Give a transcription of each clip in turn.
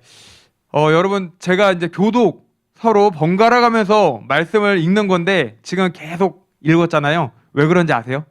네. 어, 여러분, 제가 이제 교독 서로 번갈아 가면서 말씀을 읽는 건데 지금 계속 읽었잖아요. 왜 그런지 아세요?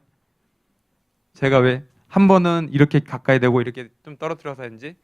제가 왜 한 번은 이렇게 가까이 대고 이렇게 좀 떨어뜨려서 했는지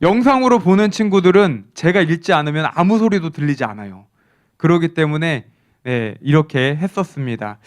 영상으로 보는 친구들은 제가 읽지 않으면 아무 소리도 들리지 않아요. 그러기 때문에 네, 이렇게 했었습니다.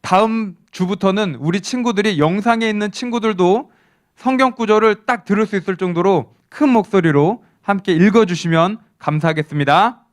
다음 주부터는 우리 친구들이 영상에 있는 친구들도 성경 구절을 딱 들을 수 있을 정도로 큰 목소리로 함께 읽어주시면 감사하겠습니다.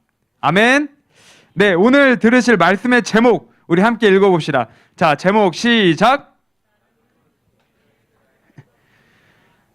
아멘. 네, 오늘 들으실 말씀의 제목 우리 함께 읽어봅시다. 자, 제목 시작.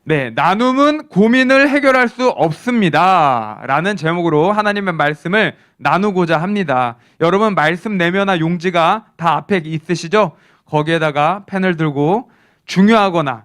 네, 나눔은 고민을 해결할 수 없습니다. 라는 제목으로 하나님의 말씀을 나누고자 합니다. 여러분, 말씀 내면화 용지가 다 앞에 있으시죠? 거기에다가 펜을 들고 중요하거나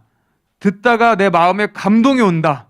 듣다가 내 마음에 감동이 온다.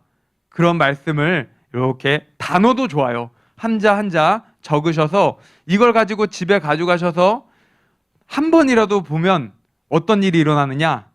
그런 말씀을 이렇게 단어도 좋아요. 한자 한자 적으셔서 이걸 가지고 집에 가져가셔서 한 번이라도 보면 어떤 일이 일어나느냐?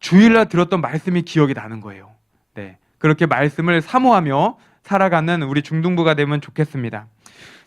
주일날 들었던 말씀이 기억이 나는 거예요. 네. 그렇게 말씀을 사모하며 살아가는 우리 중등부가 되면 좋겠습니다.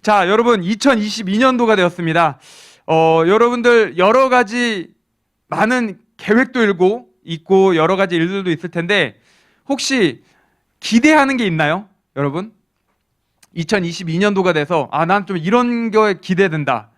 자, 여러분, 2022년도가 되었습니다. 어, 여러분들 여러 가지 많은 계획도 일고 있고 여러 가지 일들도 있을 텐데 혹시 기대하는 게 있나요? 여러분? 2022년도가 돼서 아, 난 좀 이런 거에 기대된다.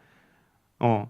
어.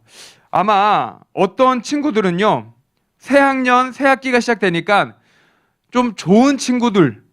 아마 어떤 친구들은요. 새 학년, 새 학기가 시작되니까 좀 좋은 친구들,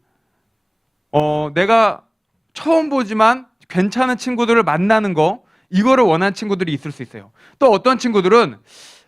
어, 내가 처음 보지만 괜찮은 친구들을 만나는 거, 이거를 원하는 친구들이 있을 수 있어요. 또 어떤 친구들은,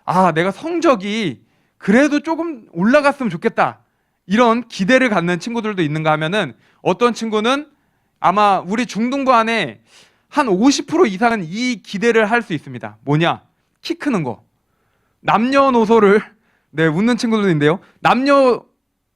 아, 내가 성적이 그래도 조금 올라갔으면 좋겠다. 이런 기대를 갖는 친구들도 있는가 하면은 어떤 친구는 아마 우리 중등부 안에 한 50% 이상은 이 기대를 할 수 있습니다. 뭐냐? 키 크는 거. 남녀노소를 네, 웃는 친구들도 있는데요. 남녀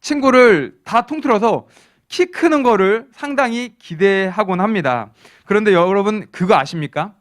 친구를 다 통틀어서 키 크는 거를 상당히 기대하곤 합니다. 그런데 여러분 그거 아십니까?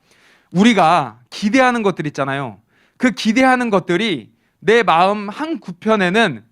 우리가 기대하는 것들 있잖아요. 그 기대하는 것들이 내 마음 한 구편에는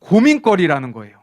고민거리라는 거예요.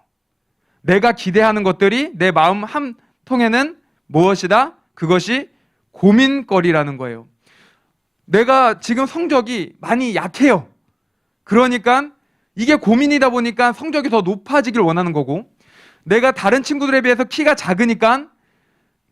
내가 기대하는 것들이 내 마음 한 통에는 무엇이다? 그것이 고민거리라는 거예요. 내가 지금 성적이 많이 약해요. 그러니까 이게 고민이다 보니까 성적이 더 높아지길 원하는 거고 내가 다른 친구들에 비해서 키가 작으니까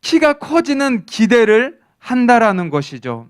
키가 커지는 기대를 한다라는 것이죠.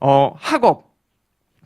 어, 학업,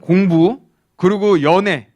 공부, 그리고 연애,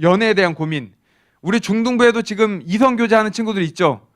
연애에 대한 고민. 우리 중등부에도 지금 이성 교제하는 친구들 있죠.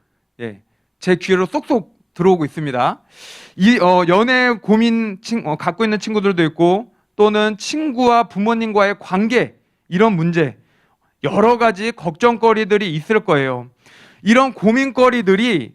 예, 제 귀로 쏙쏙 들어오고 있습니다. 이 어, 연애 고민 친, 어, 갖고 있는 친구들도 있고 또는 친구와 부모님과의 관계 이런 문제 여러 가지 걱정거리들이 있을 거예요. 이런 고민거리들이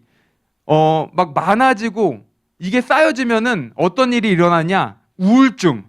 어, 막 많아지고 이게 쌓여지면은 어떤 일이 일어나냐? 우울증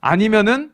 아니면은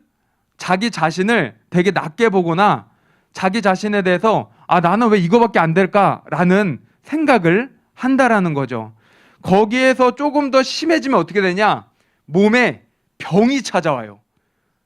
자기 자신을 되게 낮게 보거나 자기 자신에 대해서 아 나는 왜 이거밖에 안 될까라는 생각을 한다라는 거죠. 거기에서 조금 더 심해지면 어떻게 되냐? 몸에 병이 찾아와요.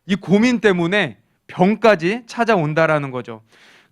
이 고민 때문에 병까지 찾아온다라는 거죠.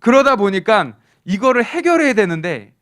그러다 보니까 이거를 해결해야 되는데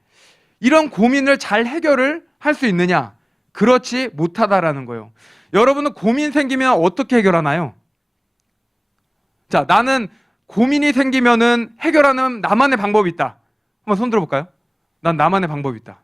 이런 고민을 잘 해결을 할 수 있느냐? 그렇지 못하다라는 거예요. 여러분은 고민 생기면 어떻게 해결하나요? 자, 나는 고민이 생기면은 해결하는 나만의 방법이 있다. 한번 손 들어 볼까요? 난 나만의 방법이 있다.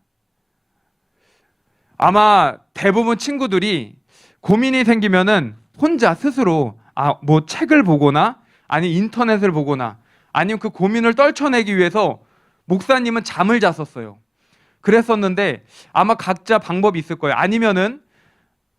아마 대부분 친구들이 고민이 생기면은 혼자 스스로 아, 뭐 책을 보거나 아니 인터넷을 보거나 아니면 그 고민을 떨쳐내기 위해서 목사님은 잠을 잤었어요. 그랬었는데 아마 각자 방법이 있을 거예요. 아니면은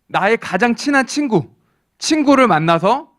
나의 가장 친한 친구, 친구를 만나서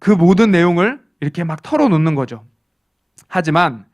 그 모든 내용을 이렇게 막 털어놓는 거죠. 하지만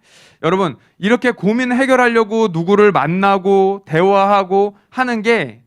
여러분 이렇게 고민 해결하려고 누구를 만나고 대화하고 하는 게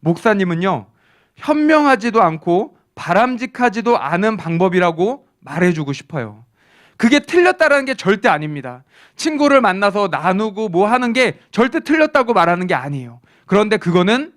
목사님은요 현명하지도 않고 바람직하지도 않은 방법이라고 말해주고 싶어요. 그게 틀렸다라는 게 절대 아닙니다. 친구를 만나서 나누고 뭐 하는 게 절대 틀렸다고 말하는 게 아니에요. 그런데 그거는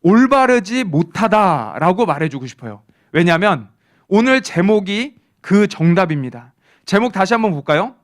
올바르지 못하다라고 말해주고 싶어요. 왜냐하면 오늘 제목이 그 정답입니다. 제목 다시 한번 볼까요?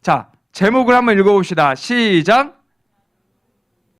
자, 제목을 한번 읽어봅시다. 시작.